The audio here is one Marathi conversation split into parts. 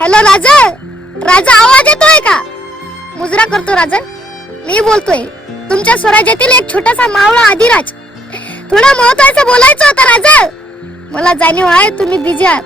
हॅलो राजा राजा आवाज येतोय का? मुजरा करतो राजा मी बोलतोय तुमच्या स्वराज्यातील एक छोटासा मावळा आदिराज. थोडं महत्वाचं बोलायचं होतं राजा मला जाणीव आहे तुम्ही बिझी आहात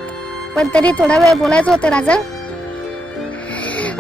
पण तरी थोडा वेळ बोलायचं होतं राजा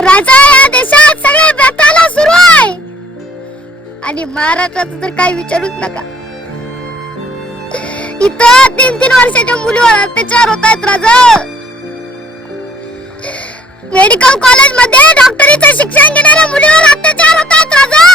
राजा या देशात सगळ्या बेताला सुरू आहे. आणि महाराष्ट्राचं तर काही विचारूच नका. इथं तीन तीन वर्षाच्या मुलीवर अत्याचार होत आहेत राजा मेडिकल कॉलेजमध्ये डॉक्टरीचे शिक्षण घेणाऱ्या मुलीवर अत्याचार होतात राजा.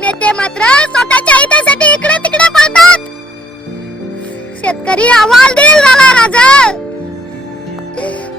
नेते मात्र स्वतःच्या हितासाठी इकडे तिकडे पळतात. शेतकरी अहवाल देईल झाला राजा.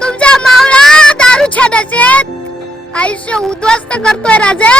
तुमचा मावळा दारूच्या नशेत आयुष्य उद्ध्वस्त करतोय राजा.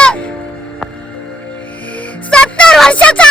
सत्तर वर्षाचा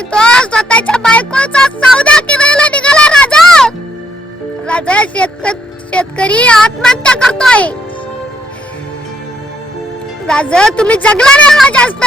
की तो स्वतःच्या बायकोचा सौदा करायला निघाला राजा. राजा शेतक शेतकरी आत्महत्या करतोय. राजा तुम्ही जगला नाही जास्त.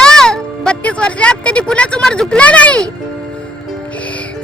बत्तीस वर्षात कधी कुणासमोर झुकला नाही.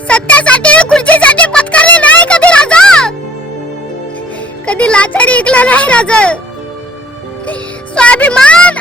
सत्यासाठी खुर्चीसाठी पत्करले नाही कधी राजा. कधी लाचारी ऐकला नाही राजा. स्वाभिमान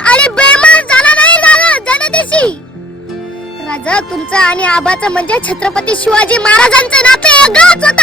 तुमचं आणि आबाचं म्हणजे छत्रपती शिवाजी महाराजांचं नातं वेगळंच होत.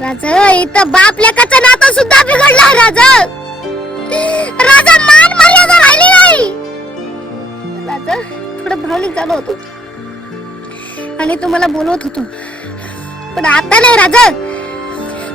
राजा इथं बाप लेकाचं नातं सुद्धा बिघडलं राजा. राजा मान मर्यादा राहिली नाही. राजा थोडं भावनिक झालो होतो. आणि तुम्हाला बोलवत होतो. पण आता नाही राजा.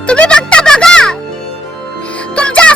तुम्ही फक्त बघा. तुमच्या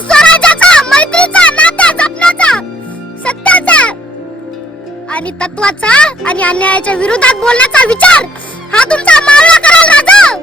आणि तत्वाचा आणि अन्यायाच्या विरोधात बोलण्याचा विचार हा तुमचा मावळा कराल राजा.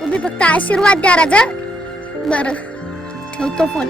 तुम्ही फक्त आशीर्वाद द्या राजा. बर ठेवतो फोन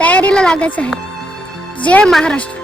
तयारीला लागायचं आहे. जय महाराष्ट्र.